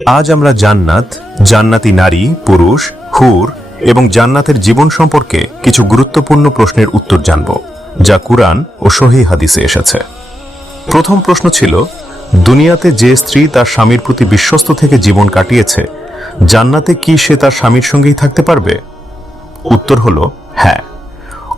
আজ আমরা জান্নাত, জান্নাতি নারী, পুরুষ, হুর এবং জান্নাতের জীবন সম্পর্কে কিছু গুরুত্বপূর্ণ প্রশ্নের উত্তর জানব, যা কুরআন ও সহি হাদিসে এসেছে। প্রথম প্রশ্ন ছিল, দুনিয়াতে যে স্ত্রী তার স্বামীর প্রতি বিশ্বস্ত থেকে জীবন কাটিয়েছে, জান্নাতে কি সে তার স্বামীর সঙ্গেই থাকতে পারবে? উত্তর হল হ্যাঁ।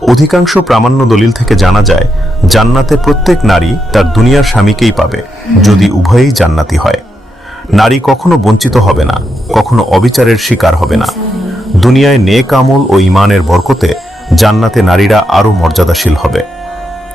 অধিকাংশ প্রামাণ্য দলিল থেকে জানা যায়, জান্নাতে প্রত্যেক নারী তার দুনিয়ার স্বামীকেই পাবে, যদি উভয়েই জান্নাতি হয়। নারী কখনো বঞ্চিত হবে না, কখনো অবিচারের শিকার হবে না। দুনিয়ায় নেক আমল ও ইমানের বরকতে জান্নাতে নারীরা আরও মর্যাদাশীল হবে।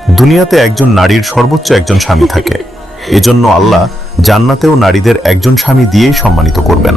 দুনিয়াতে একজন নারীর সর্বোচ্চ একজন স্বামী থাকে। এজন্য আল্লাহ জান্নাতেও নারীদের একজন স্বামী দিয়েই সম্মানিত করবেন।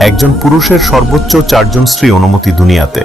একজন পুরুষের সর্বোচ্চ চারজন স্ত্রী অনুমতি দুনিয়াতে,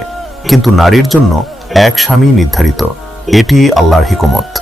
কিন্তু নারীর জন্য এক স্বামী নির্ধারিত। এটি আল্লাহর হিকমত।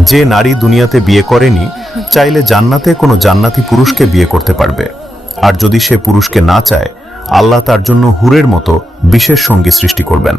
যে নারী দুনিয়াতে বিয়ে করেনি, চাইলে জান্নাতে কোনো জান্নাতি পুরুষকে বিয়ে করতে পারবে। আর যদি সে পুরুষকে না চায়, আল্লাহ তার জন্য হুরের মতো বিশেষ সঙ্গী সৃষ্টি করবেন।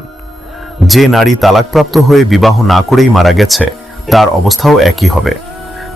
যে নারী তালাকপ্রাপ্ত হয়ে বিবাহ না করেই মারা গেছে, তার অবস্থাও একই হবে।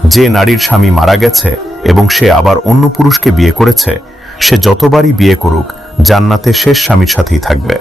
যে নারীর স্বামী মারা গেছে এবং সে আবার অন্য পুরুষকে বিয়ে করেছে, সে যতবারই বিয়ে করুক, জান্নাতে শেষ স্বামীর সাথেই থাকবে।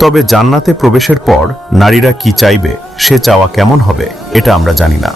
তবে জান্নাতে প্রবেশের পর নারীরা কি চাইবে, সে চাওয়া কেমন হবে, এটা আমরা জানি না।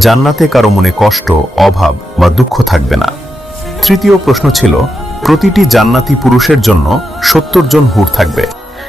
জান্নাতে কারও মনে কষ্ট, অভাব বা দুঃখ থাকবে না। তৃতীয় প্রশ্ন ছিল, প্রতিটি জান্নাতি পুরুষের জন্য সত্তর জন হুর থাকবে।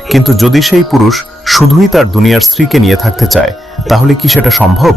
কিন্তু যদি সেই পুরুষ শুধুই তার দুনিয়ার স্ত্রীকে নিয়ে থাকতে চায়, তাহলে কি সেটা সম্ভব?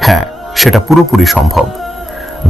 হ্যাঁ সেটা পুরোপুরি সম্ভব।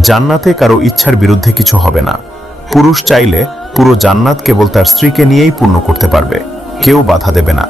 জান্নাতে কারও ইচ্ছার বিরুদ্ধে কিছু হবে না। পুরুষ চাইলে পুরো জান্নাত কেবল তার স্ত্রীকে নিয়েই পূর্ণ করতে পারবে। কেউ বাধা দেবে না।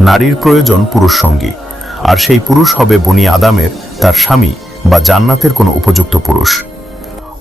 নারীর প্রয়োজন পুরুষ সঙ্গী। আর সেই পুরুষ হবে বনি আদামের, তার স্বামী বা জান্নাতের কোনো উপযুক্ত পুরুষ।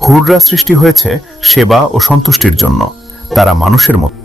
হুররা সৃষ্টি হয়েছে সেবা ও সন্তুষ্টির জন্য। তারা মানুষের মতো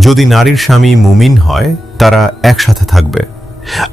যদি নারীর স্বামী মুমিন হয়, তারা একসাথে থাকবে।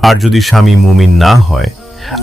আর যদি স্বামী মুমিন না হয়,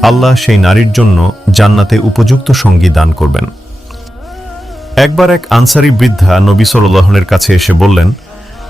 আল্লাহ সেই নারীর জন্য জান্নাতে উপযুক্ত সঙ্গী দান করবেন। একবার এক আনসারি বৃদ্ধা নবী সাল্লাহনের কাছে এসে বললেন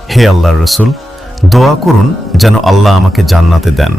হে আল্লাহর রসুল, দোয়া করুন যেন আল্লাহ আমাকে জান্নাতে দেন।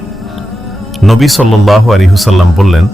নবী সাল্লাহ আলিহুসাল্লাম বললেন,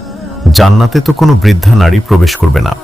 জান্নাতে তো কোনো বৃদ্ধা নারী প্রবেশ করবে না।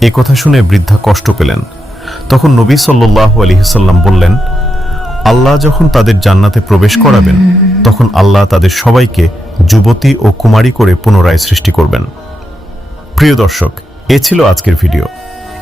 এ কথা শুনে বৃদ্ধা কষ্ট পেলেন। তখন নবী সাল্লাহ আলিহাল্লাম বললেন, আল্লাহ যখন তাদের জান্নাতে প্রবেশ করাবেন, তখন আল্লাহ তাদের সবাইকে যুবতী ও কুমারী করে পুনরায় সৃষ্টি করবেন। প্রিয় দর্শক, এ ছিল আজকের ভিডিও।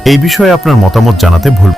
এই বিষয়ে আপনার মতামত জানাতে ভুল